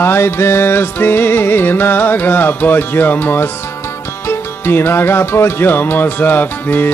Άιντε στην αγαπώ κι όμως Την αγαπώ κι όμως αυτή.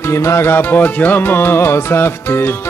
Την αγαπώ κι όμως αυτή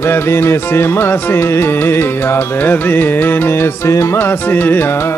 δεν δίνει σημασία, δεν δίνει σημασία.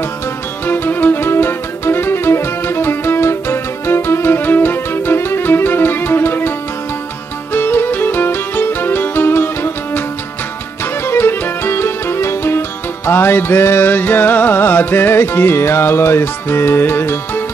Άιντε γιατί έχει άλλο ιστή,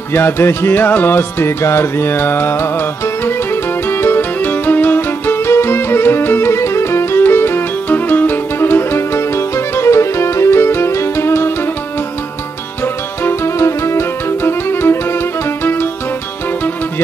γιατί έχει άλλο στην καρδιά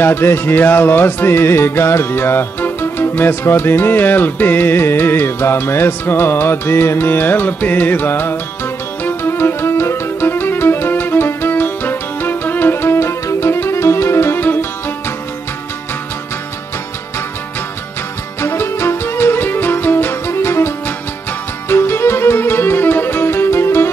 γιατί έχει άλλος στην καρδιά. Με σκοτεινή ελπίδα, με σκοτεινή ελπίδα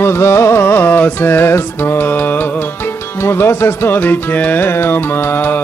μου δώσες το, μου δώσες το δικαίωμα.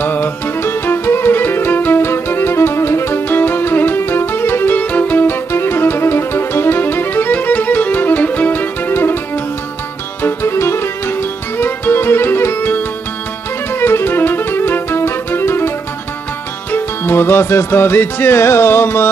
Μου δώσες το δικαίωμα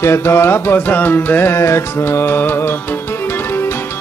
και τώρα πως αντέξω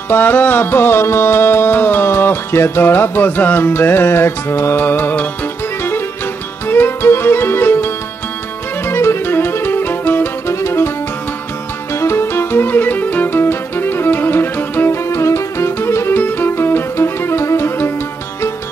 παραπονώ και τώρα πως αντέξω.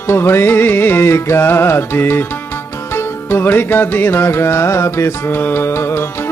Που βρήκα τη, που βρήκα την αγάπη σου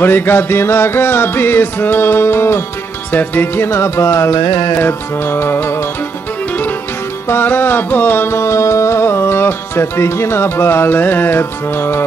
βρήκα την αγάπη σου ψεύτικη να παλέψω. Παραπονώ ψεύτικη να παλέψω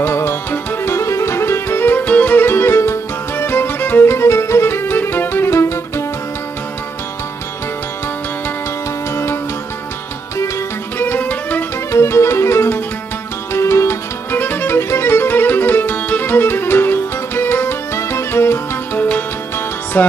Σ'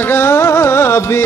αγάπησα,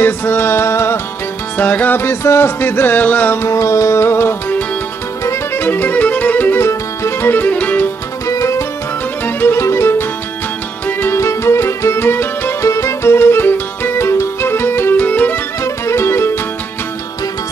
σ' αγάπησα στην τρέλα μου.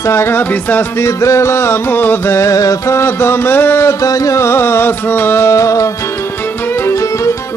Σ' αγάπησα στην τρέλα μου, δεν θα το μετανιώσω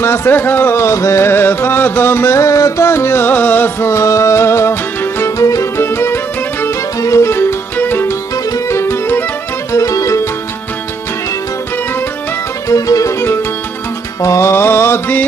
να σε χαρώ δε θα το μετανιώσω Ό,τι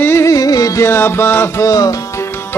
για πάθω,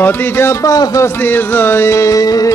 ό,τι για πάθω στη ζωή